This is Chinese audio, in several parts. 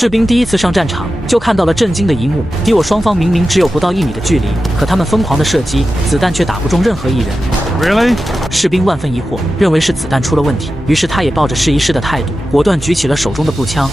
士兵第一次上战场就看到了震惊的一幕：敌我双方明明只有不到一米的距离，可他们疯狂的射击，子弹却打不中任何一人。Really？士兵万分疑惑，认为是子弹出了问题，于是他也抱着试一试的态度，果断举起了手中的步枪。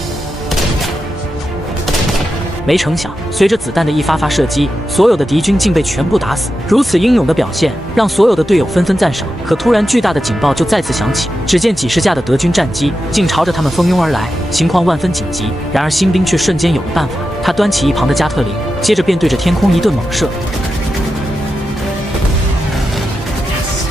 没成想，随着子弹的一发发射击，所有的敌军竟被全部打死。如此英勇的表现，让所有的队友纷纷赞赏。可突然，巨大的警报就再次响起，只见几十架的德军战机竟朝着他们蜂拥而来，情况万分紧急。然而，新兵却瞬间有了办法，他端起一旁的加特林，接着便对着天空一顿猛射。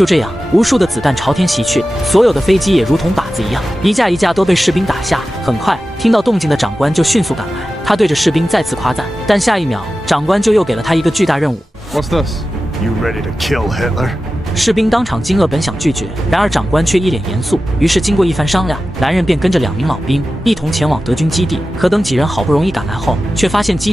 就这样，无数的子弹朝天袭去，所有的飞机也如同靶子一样，一架一架都被士兵打下。很快，听到动静的长官就迅速赶来，他对着士兵再次夸赞，但下一秒，长官就又给了他一个巨大任务。What's this? You ready to kill Hitler? 士兵当场惊愕，本想拒绝，然而长官却一脸严肃。于是经过一番商量，男人便跟着两名老兵一同前往德军基地。可等几人好不容易赶来后，却发现基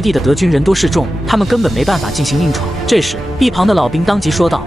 地的德军人多势众，他们根本没办法进行硬闯。这时，一旁的老兵当即说道。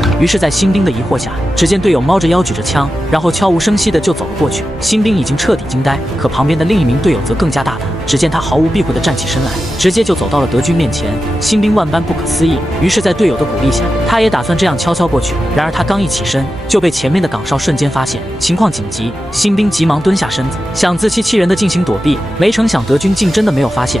于是，在新兵的疑惑下，只见队友猫着腰举着枪，然后悄无声息的就走了过去。新兵已经彻底惊呆，可旁边的另一名队友则更加大胆。只见他毫无避讳的站起身来，直接就走到了德军面前。新兵万般不可思议，于是，在队友的鼓励下，他也打算这样悄悄过去。然而，他刚一起身，就被前面的岗哨瞬间发现，情况紧急。新兵急忙蹲下身子，想自欺欺人的进行躲避。没成想，德军竟真的没有发现。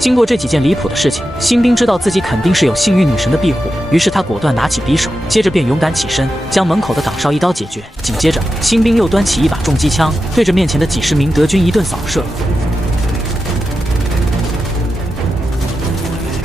经过这几件离谱的事情，新兵知道自己肯定是有幸运女神的庇护，于是他果断拿起匕首，接着便勇敢起身，将门口的岗哨一刀解决。紧接着，新兵又端起一把重机枪，对着面前的几十名德军一顿扫射。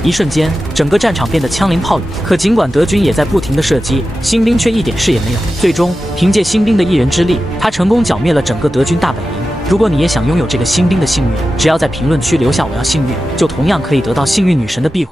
一瞬间，整个战场变得枪林炮雨。可尽管德军也在不停的射击，新兵却一点事也没有。最终，凭借新兵的一人之力，他成功剿灭了整个德军大本营。如果你也想拥有这个新兵的幸运，只要在评论区留下“我要幸运”，就同样可以得到幸运女神的庇护。